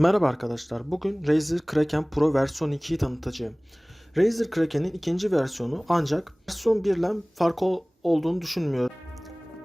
Merhaba arkadaşlar. Bugün Razer Kraken Pro versiyon 2'yi tanıtacağım. Razer Kraken'in ikinci versiyonu ancak versiyon 1 ile farkı ol- olduğunu düşünmüyorum.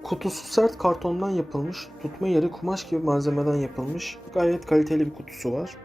Kutusu sert kartondan yapılmış, tutma yeri kumaş gibi malzemeden yapılmış. Gayet kaliteli bir kutusu var.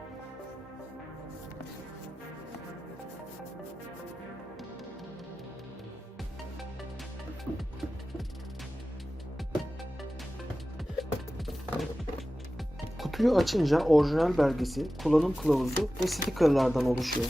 Kutuyu açınca orijinal belgesi, kullanım kılavuzu ve stickerlardan oluşuyor.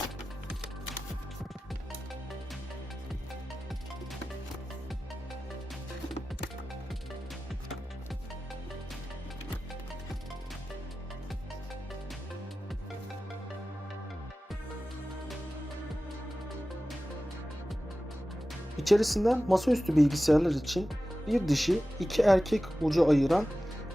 İçerisinden masaüstü bilgisayarlar için bir dişi iki erkek ucu ayıran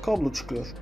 kablo çıkıyor.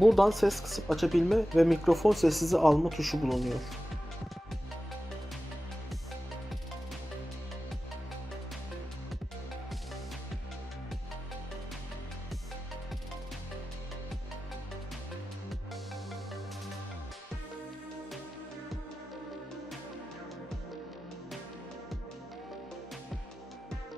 Buradan ses kısıp açabilme ve mikrofon sessize alma tuşu bulunuyor.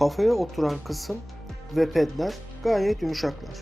Kafaya oturan kısım ve pedler gayet yumuşaklar.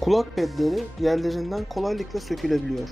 Kulak pedleri yerlerinden kolaylıkla sökülebiliyor.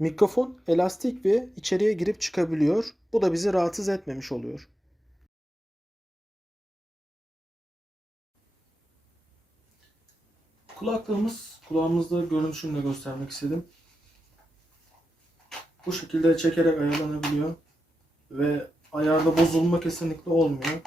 Mikrofon elastik ve içeriye girip çıkabiliyor. Bu da bizi rahatsız etmemiş oluyor. Kulaklığımız kulağımızda görünüşünü de göstermek istedim. Bu şekilde çekerek ayarlanabiliyor ve ayarda bozulma kesinlikle olmuyor.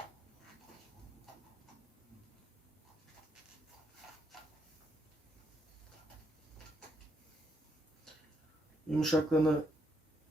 Yumuşaklığını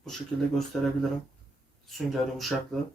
bu şekilde gösterebilirim. Sünger yumuşaklığı.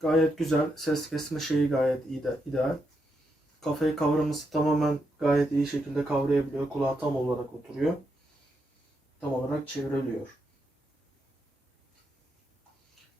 Gayet güzel. Ses kesme şeyi gayet iyi de, ideal. Kafayı kavraması tamamen gayet iyi şekilde kavrayabiliyor. Kulağa tam olarak oturuyor. Tam olarak çevriliyor.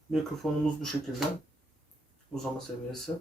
Mikrofonumuz bu şekilde. Uzama seviyesi.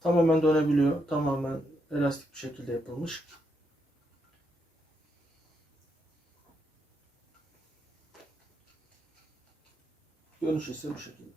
Tamamen dönebiliyor. Tamamen elastik bir şekilde yapılmış. Görünüş ise bu şekilde.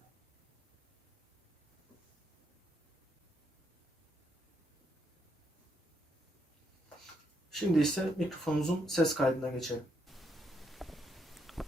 Şimdi ise mikrofonumuzun ses kaydına geçelim.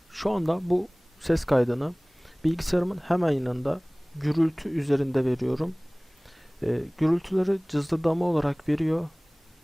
Şu anda bu ses kaydını bilgisayarımın hemen yanında gürültü üzerinde veriyorum. E, gürültüleri cızırdama olarak veriyor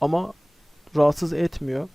ama rahatsız etmiyor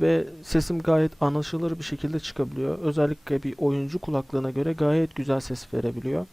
ve sesim gayet anlaşılır bir şekilde çıkabiliyor. Özellikle bir oyuncu kulaklığına göre gayet güzel ses verebiliyor.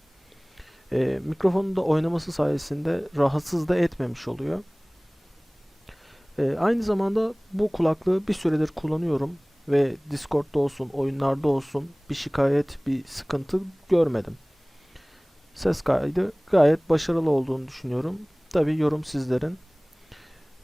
E, mikrofonun da oynaması sayesinde rahatsız da etmemiş oluyor. E, aynı zamanda bu kulaklığı bir süredir kullanıyorum ve Discord'da olsun, oyunlarda olsun bir şikayet, bir sıkıntı görmedim. Ses kaydı gayet başarılı olduğunu düşünüyorum. Tabi yorum sizlerin.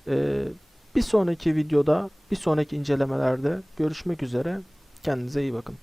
E, bir sonraki videoda, bir sonraki incelemelerde görüşmek üzere. Kendinize iyi bakın.